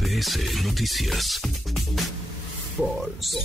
MBS Noticias. Pulse.mx.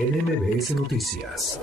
En Noticias.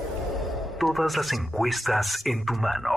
Todas las encuestas en tu mano.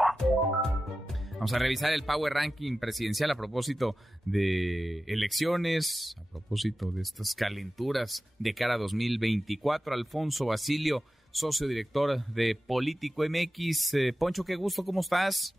Vamos a revisar el Power Ranking presidencial a propósito de elecciones, a propósito de estas calenturas de cara a 2024. Alfonso Basilio, socio director de Político MX. Eh, Poncho, qué gusto, ¿cómo estás?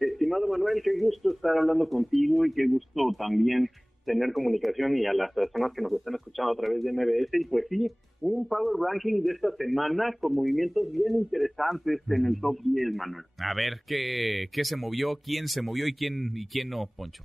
Estimado Manuel, qué gusto estar hablando contigo y qué gusto también tener comunicación y a las personas que nos están escuchando a través de MBS. Y pues sí, un Power Ranking de esta semana con movimientos bien interesantes en el top 10, Manuel. A ver, ¿qué, qué se movió? ¿Quién se movió y quién, y quién no, Poncho?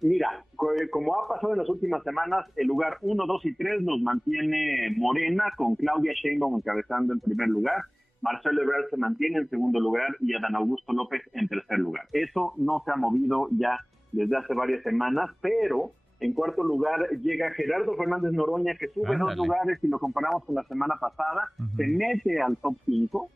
Mira, como ha pasado en las últimas semanas, el lugar 1, 2 y 3 nos mantiene Morena, con Claudia Sheinbaum encabezando en primer lugar. Marcelo Ebrard se mantiene en segundo lugar y Adán Augusto López en tercer lugar. Eso no se ha movido ya desde hace varias semanas, pero en cuarto lugar llega Gerardo Fernández Noroña, que sube dos lugares y lo comparamos con la semana pasada, se mete al top 5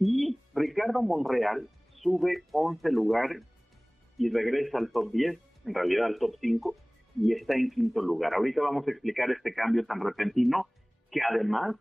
y Ricardo Monreal sube 11 lugares y regresa al top 10, en realidad al top 5, y está en quinto lugar. Ahorita vamos a explicar este cambio tan repentino que además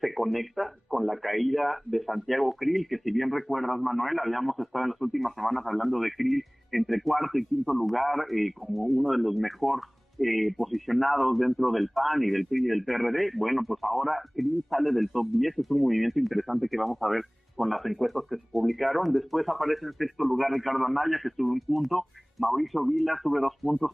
se conecta con la caída de Santiago Krill, que si bien recuerdas, Manuel, habíamos estado en las últimas semanas hablando de Krill entre cuarto y quinto lugar, eh, como uno de los mejor eh, posicionados dentro del PAN y del PRI y del PRD. Bueno, pues ahora Krill sale del top 10, es un movimiento interesante que vamos a ver con las encuestas que se publicaron. Después aparece en sexto lugar Ricardo Anaya, que sube un punto. Mauricio Vila sube dos puntos,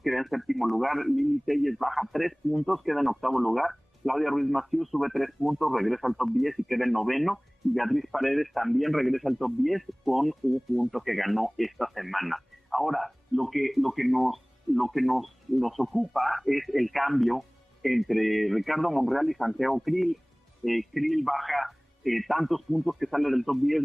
queda en séptimo lugar. Lili Telles baja tres puntos, queda en octavo lugar. Claudia Ruiz Maciú sube tres puntos, regresa al top 10 y queda en noveno. Y Beatriz Paredes también regresa al top 10 con un punto que ganó esta semana. Ahora, lo que, lo que nos, lo que nos, nos ocupa es el cambio entre Ricardo Monreal y Santiago Krill. Eh, Krill baja eh, tantos puntos que sale del top 10.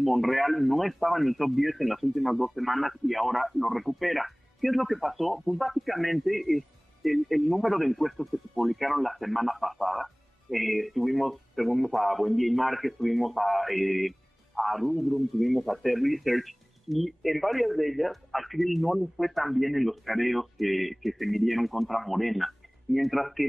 Monreal no estaba en el top 10 en las últimas dos semanas y ahora lo recupera. ¿Qué es lo que pasó? Pues básicamente es el, número de encuestas que se publicaron la semana pasada, eh, tuvimos, tuvimos a Wendy Márquez, tuvimos a, eh, a Rubrum, tuvimos a T Research, y en varias de ellas a Krill no le fue tan bien en los careos que, que se midieron contra Morena. Mientras que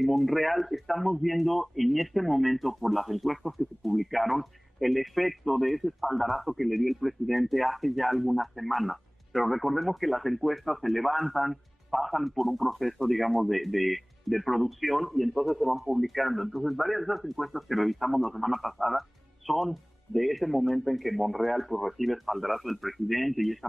Monreal estamos viendo en este momento, por las encuestas que se publicaron, el efecto de ese espaldarazo que le dio el presidente hace ya algunas semanas. Pero recordemos que las encuestas se levantan, pasan por un proceso, digamos, de, de, producción y entonces se van publicando. Entonces, varias de esas encuestas que revisamos la semana pasada son de ese momento en que Monreal pues, recibe espaldarazo del presidente y esa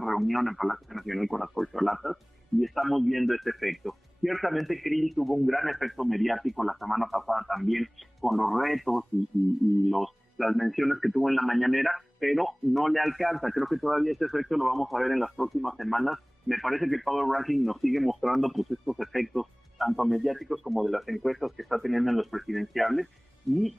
reunión en Palacio Nacional con las corcholatas y estamos viendo ese efecto. Ciertamente Krill tuvo un gran efecto mediático la semana pasada también con los retos y, y los las menciones que tuvo en la mañanera, pero no le alcanza. Creo que todavía ese efecto lo vamos a ver en las próximas semanas. Me parece que Power Ranking nos sigue mostrando pues estos efectos tanto mediáticos como de las encuestas que está teniendo en los presidenciables y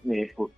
eh, pues,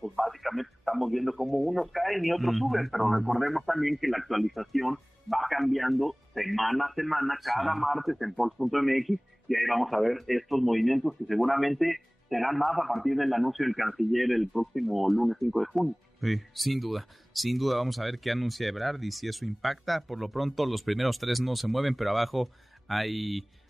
pues básicamente estamos viendo cómo unos caen y otros suben, pero recordemos también que la actualización va cambiando semana a semana, cada martes en Pulse.mx y ahí vamos a ver estos movimientos que seguramente serán más a partir del anuncio del canciller el próximo lunes 5 de junio. Sí, sin duda, sin duda vamos a ver qué anuncia Ebrard y si eso impacta. Por lo pronto los primeros tres no se mueven, pero abajo hay,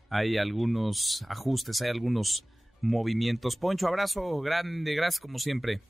hay algunos ajustes, hay algunos movimientos. Poncho, abrazo grande, gracias como siempre.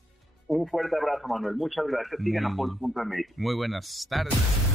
Un fuerte abrazo, Manuel. Muchas gracias. Sigan a Pulse.mx. Muy buenas tardes.